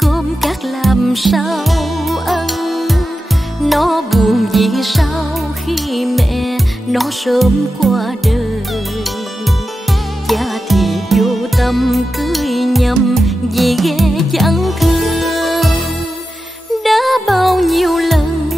cơm cát làm sao ăn? Nó buồn vì sao khi mẹ nó sớm qua đời? Cha thì vô tâm cưới nhầm vì ghê chẳng thương. Đã bao nhiêu lần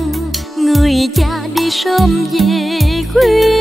người cha đi sớm về khuya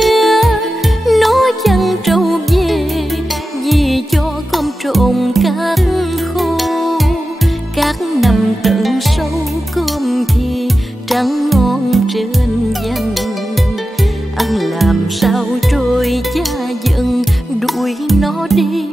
nó đi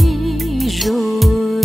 rồi.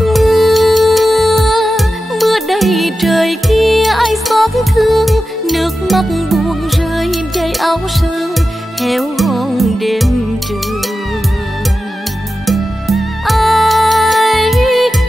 Mưa mưa đầy trời kia ai xót thương, nước mắt buồn rơi dây áo sương héo hon đêm trường. Ai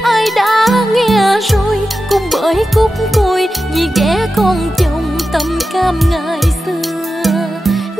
ai đã nghe rồi cùng bởi khúc côi con chồng tâm cam ngày xưa.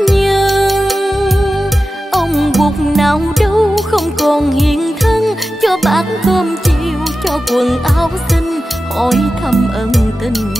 Nhưng ông bụt nào đâu không còn hiện thân, cho bát cơm chiều, cho quần áo xinh, hỏi thăm ân tình.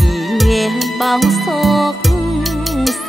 Chỉ nghe bao xót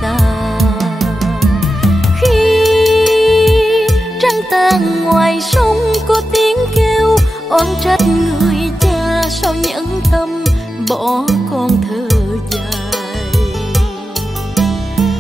xa. Khi trăng tàn ngoài sông, có tiếng kêu oan trách người cha sao nhẫn tâm bỏ con thơ dài.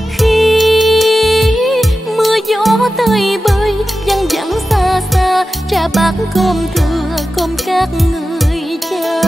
Khi mưa gió tơi bơi văng vẳng xa xa, cha bát cơm thừa, cơm các người cha.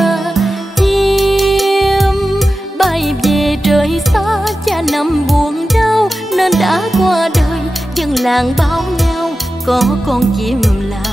Chim bay về trời xa, cha nằm buồn đau, nên đã qua đời dân làng bao nhau, có con chim là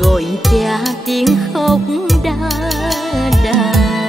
gọi cha tiếng khóc đã đà.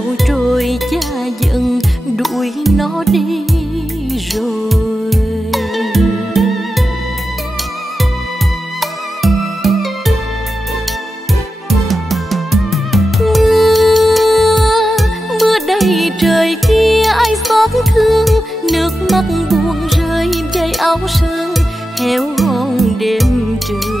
Héo hon đêm trường.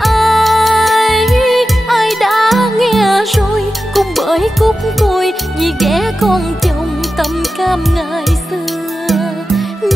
Ai ai đã nghe rồi, cũng bởi cúc côi vì ghé con chồng tâm cam ngày xưa.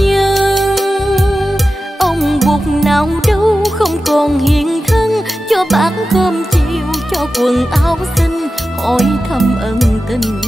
Nhưng ông bụt nào đâu không còn hiện thân, cho bát cơm chiều, cho quần áo xinh, hỏi thăm ân tình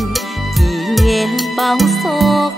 chỉ nghe bao xót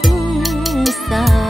xa.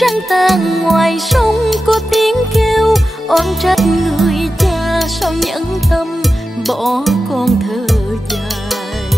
Trăng tàn ngoài sông có tiếng kêu oan trách người cha sao nhẫn tâm bỏ con thơ dài.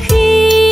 Khi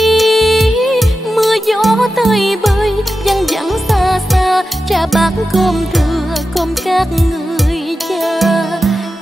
mưa gió tơi bơi văng vẳng xa xa, cha bát cơm thừa cơm các người cha.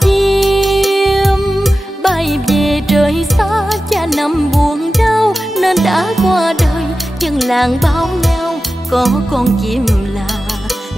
Chim bay về trời xa, cha nằm buồn đau, nên đã qua đời dân làng bao nhau có con chim là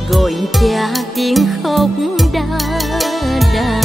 gọi cha tiếng khóc đã đà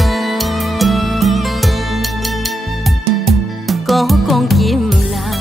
có con chim là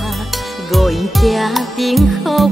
gọi cha tiếng khóc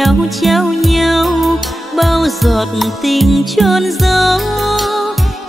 nhau trao nhau, bao giọt tình chôn giấu.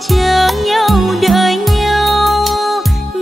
Chờ nhau, đợi nhau,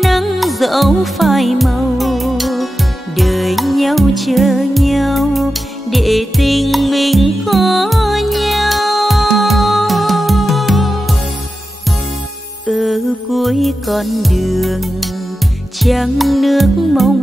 nắng dẫu phai màu. Đợi nhau chờ nhau, để tình mình có nhau. Ở cuối con đường, trăng nước mong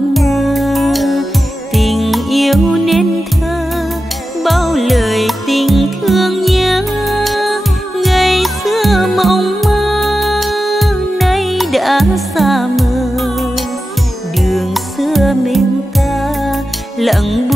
lặng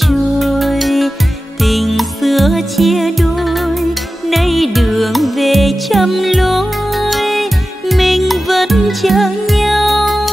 trôi, tình xưa chia đôi, nay đường về trăm lối, mình vẫn chờ nhau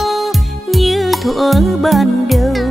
như thuở ban đầu.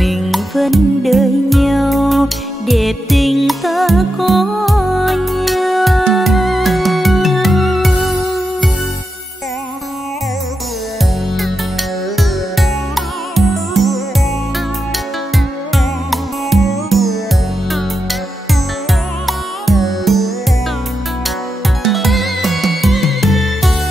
Mình vẫn đợi nhau, để tình ta có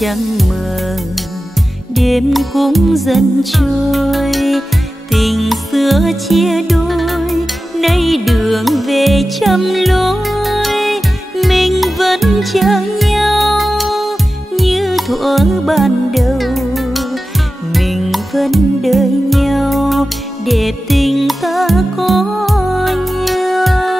trăng mờ, đêm cũng dần trôi. Tình xưa chia đôi, nay đường về trăm lối. Mình vẫn chờ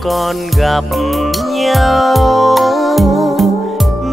còn gặp nhau.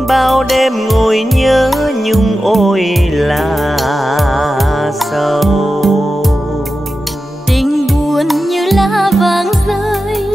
Bao đêm ngồi nhớ nhung ôi là sâu tình buồn như lá vàng rơi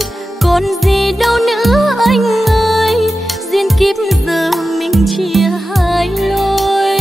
còn gì đâu nữa anh ơi. Duyên kiếp giờ mình chia hai lối.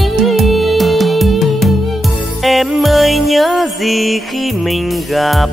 Em ơi nhớ gì khi mình gặp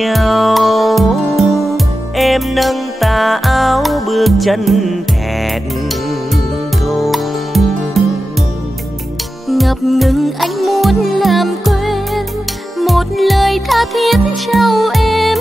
nhau. Em nâng tà áo bước chân thẹn thùng. Ngập ngừng anh muốn làm quên một lời tha thiết trao em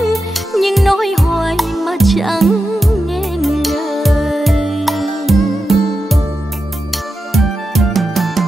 nhưng nói hoài mà chẳng nên lời.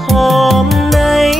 Hôm nay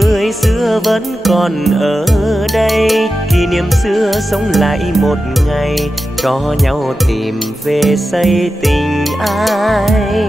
người xưa vẫn còn ở đây kỷ niệm xưa sống lại một ngày cho nhau tìm về xây tình ai.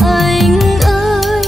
Anh ơi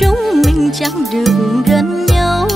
chúng mình chẳng được gần nhau?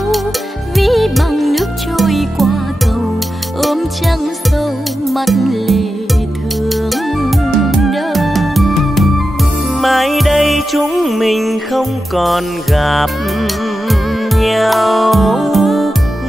Ví bằng nước trôi qua cầu ôm trăng sâu mắt lệ thương đâu mai đây chúng mình không còn gặp nhau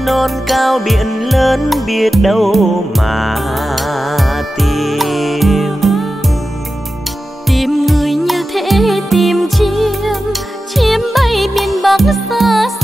non cao biển lớn biết đâu mà tìm. Tìm người như thế, tìm chim chim bay biển bắc xa xôi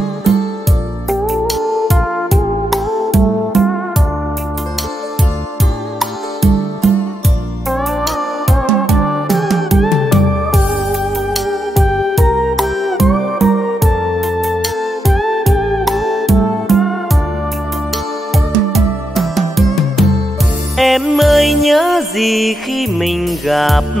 gặp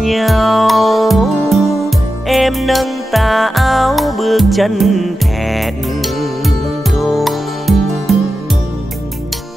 nhau. Em nâng tà áo bước chân thẹn thùng.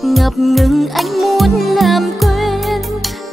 Ngập ngừng anh muốn làm quên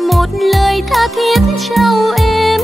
một lời tha thiết trao em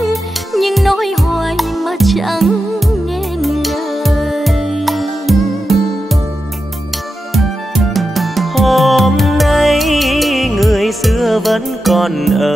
nhưng nói hoài mà chẳng nên lời. Hôm nay người xưa vẫn còn ở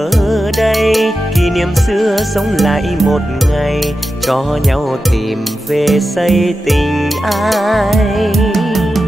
xưa sống lại một ngày cho nhau tìm về xây tình ai.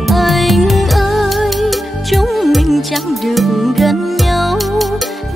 Anh ơi chúng mình chẳng được gần nhau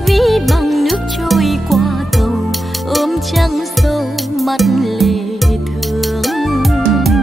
ví bằng nước trôi qua cầu ôm trăng sâu mắt lệ thương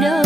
đâu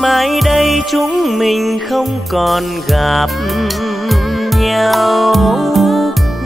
mai đây chúng mình không còn gặp nhau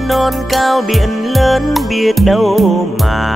non cao biển lớn biết đâu mà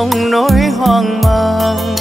trong nỗi hoang mang.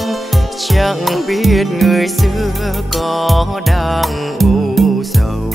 Chẳng biết người xưa có đang u sầu.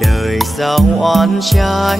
Đời sao oan trái,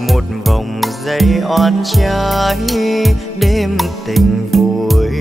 một vòng dây oan trái, đêm tình vui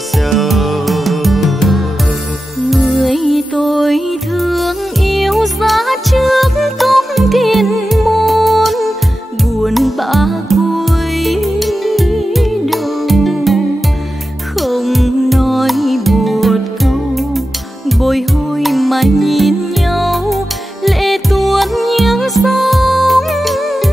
sâu. Người tôi thương yêu giá trước công thiên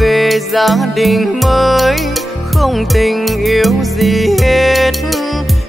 về gia đình mới không tình yêu gì hết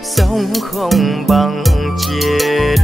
sống không bằng chết.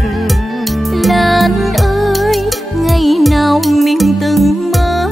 Lan ơi ngày nào mình từng mơ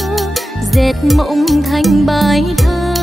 dệt mộng thành bài thơ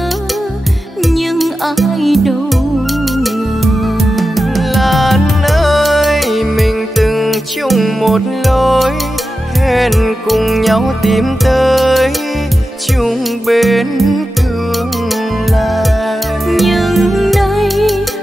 nhưng ai đâu ngờ. Lan ơi mình từng chung một lối hẹn cùng nhau tìm tới chung bên tương lai. Nhưng nay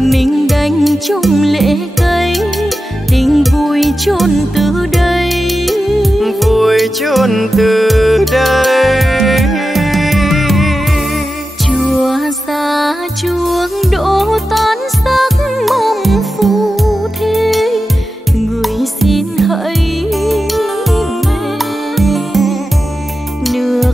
mình đành chung lệ chôn từ đây. Vui chôn từ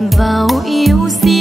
vào yêu riêng.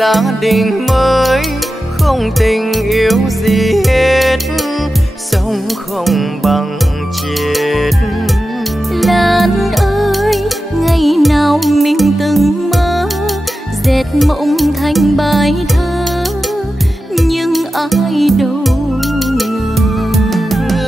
Gia đình mới không tình yêu gì hết sống không bằng chết. Lan ơi ngày nào mình từng mơ dệt mộng thành bài thơ nhưng ai đâu ngờ.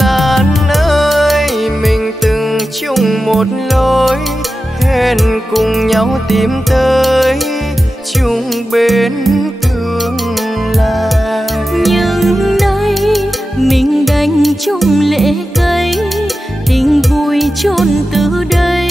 Lan ơi mình từng chung một lối hẹn cùng nhau tìm tới chung bên tương lai. Nhưng nay mình đành chung lệ cây tình vui chôn từ đây.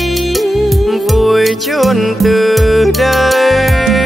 Vui chôn từ đây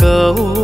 một